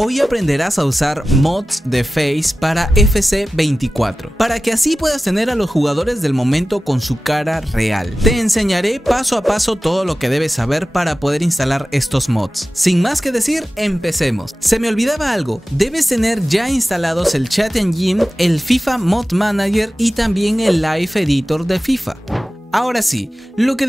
Hoy aprenderás a usar mods de Face para FC24, para que así puedas tener a los jugadores del momento con su cara real. Te enseñaré paso a paso todo lo que debes saber para poder instalar estos mods. Sin más que decir, empecemos. Se me olvidaba algo, debes tener ya instalados el Chat Engine, el FIFA Mod Manager y también el Live Editor de FIFA. Ahora sí, lo que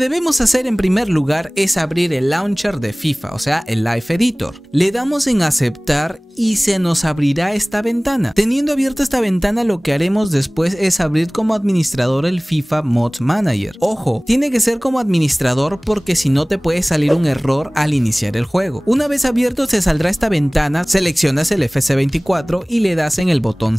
debemos hacer en primer lugar es abrir el launcher de FIFA, o sea, el Live Editor. Le damos en aceptar y se nos abrirá esta ventana. Teniendo abierta esta ventana lo que haremos después es abrir como administrador el FIFA Mod Manager. Ojo, tiene que ser como administrador porque si no te puede salir un error al iniciar el juego. Una vez abierto se saldrá esta ventana, seleccionas el FC24 y le das en el botón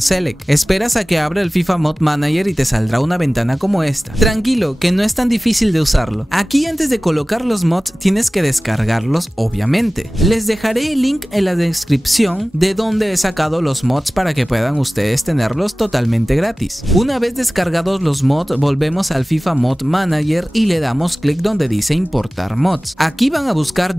Select. Esperas a que abra el FIFA Mod Manager y te saldrá una ventana como esta. Tranquilo, que no es tan difícil de usarlo. Aquí antes de colocar los mods tienes que descargarlos obviamente. Les dejaré el link en la descripción de donde he sacado los mods para que puedan ustedes tenerlos totalmente gratis. Una vez descargados los mods volvemos al FIFA Mod Manager y le damos clic donde dice importar mods. Aquí van a buscar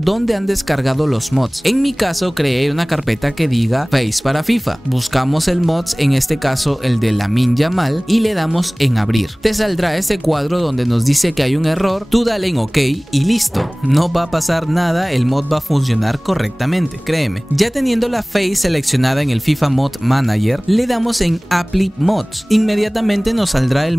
dónde han descargado los mods. En mi caso creé una carpeta que diga Face para FIFA. Buscamos el mods, en este caso el de Lamin Yamal y le damos en abrir. Te saldrá este cuadro donde nos dice que hay un error, tú dale en OK y listo. No va a pasar nada, el mod va a funcionar correctamente, créeme. Ya teniendo la face seleccionada en el FIFA Mod Manager, le damos en Apply Mods. Inmediatamente nos saldrá el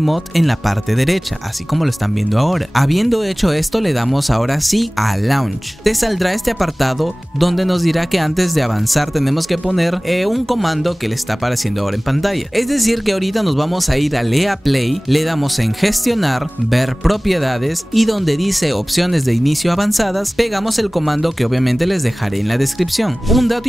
mod en la parte derecha, así como lo están viendo ahora. Habiendo hecho esto, le damos ahora sí a Launch. Te saldrá este apartado donde nos dirá que antes de avanzar tenemos que poner eh, un comando que le está apareciendo ahora en pantalla. Es decir que ahorita nos vamos a ir a Lea Play, le damos en gestionar, propiedades y donde dice opciones de inicio avanzadas, pegamos el comando que obviamente les dejaré en la descripción. Un dato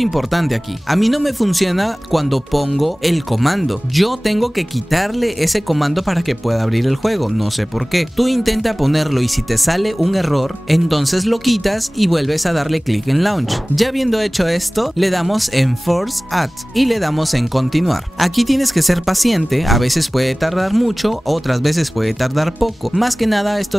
importante aquí, a mí no me funciona cuando pongo el comando, yo tengo que quitarle ese comando para que pueda abrir el juego, no sé por qué. Tú intenta ponerlo y si te sale un error, entonces lo quitas y vuelves a darle clic en launch. Ya habiendo hecho esto, le damos en force add y le damos en continuar. Aquí tienes que ser paciente, a veces puede tardar mucho, otras veces puede tardar poco. Más que nada esto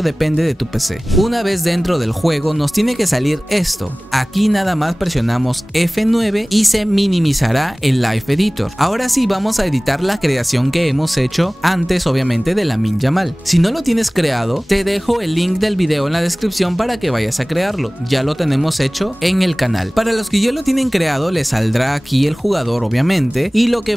depende de tu PC. Una vez dentro del juego nos tiene que salir esto. Aquí nada más presionamos F9 y se minimizará el Live Editor. Ahora sí vamos a editar la creación que hemos hecho antes obviamente de la Min Yamal. Si no lo tienes creado, te dejo el link del video en la descripción para que vayas a crearlo. Ya lo tenemos hecho en el canal. Para los que ya lo tienen creado les saldrá aquí el jugador obviamente y lo que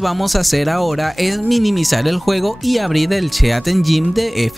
vamos a hacer ahora es minimizar el juego y abrir el Chat Engine de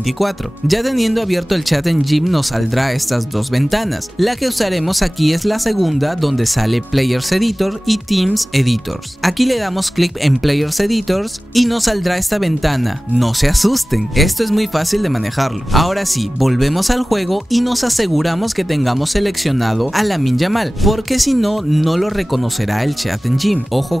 FC24. Ya teniendo abierto el chat en Gym nos saldrá estas dos ventanas. La que usaremos aquí es la segunda donde sale Players Editor y Teams Editors. Aquí le damos clic en Players Editors y nos saldrá esta ventana. No se asusten, esto es muy fácil de manejarlo. Ahora sí, volvemos al juego y nos aseguramos que tengamos seleccionado a Lamin Yamal, porque si no, no lo reconocerá el chat en Gym. Ojo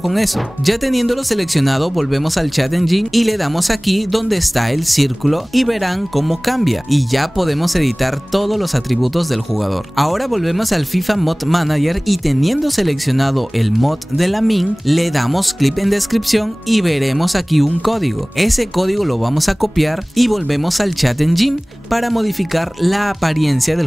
con eso. Ya teniéndolo seleccionado, volvemos al chat engine y le damos aquí donde está el círculo y verán cómo cambia y ya podemos editar todos los atributos del jugador. Ahora volvemos al FIFA Mod Manager y teniendo seleccionado el mod de la min, le damos clic en descripción y veremos aquí un código. Ese código lo vamos a copiar y volvemos al chat engine para modificar la apariencia del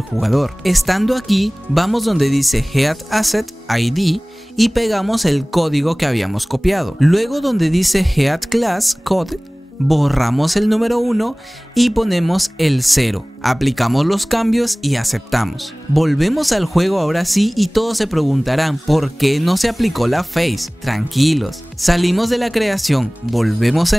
jugador. Estando aquí, vamos donde dice Head Asset ID y pegamos el código que habíamos copiado. Luego donde dice Head Class Code borramos el número 1 y ponemos el 0. Aplicamos los cambios y aceptamos. Volvemos al juego ahora sí y todos se preguntarán por qué no se aplicó la face. Tranquilos. Salimos de la creación, volvemos a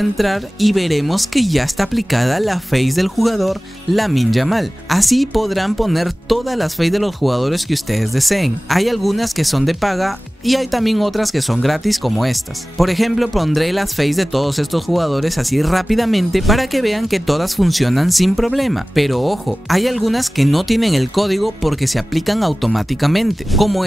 entrar y veremos que ya está aplicada la face del jugador Lamin Yamal. Así podrán poner todas las face de los jugadores que ustedes deseen. Hay algunas que son de paga y hay también otras que son gratis como estas. Por ejemplo, pondré las face de todos estos jugadores así rápidamente para que vean que todas funcionan sin problema. Pero ojo, hay algunas que no tienen el código porque se aplican automáticamente, como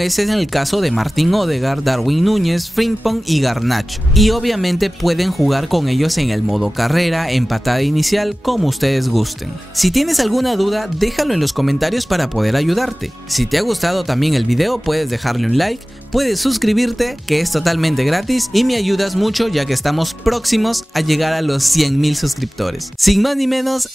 ese es en el caso de Martín Odegar, Darwin Núñez, Frimpong y Garnacho. Y obviamente pueden jugar con ellos en el modo carrera, en patada inicial, como ustedes gusten. Si tienes alguna duda, déjalo en los comentarios para poder ayudarte. Si te ha gustado también el video, puedes dejarle un like, puedes suscribirte, que es totalmente gratis, y me ayudas mucho ya que estamos próximos a llegar a los 100 mil suscriptores. Sin más ni menos,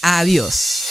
adiós.